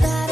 last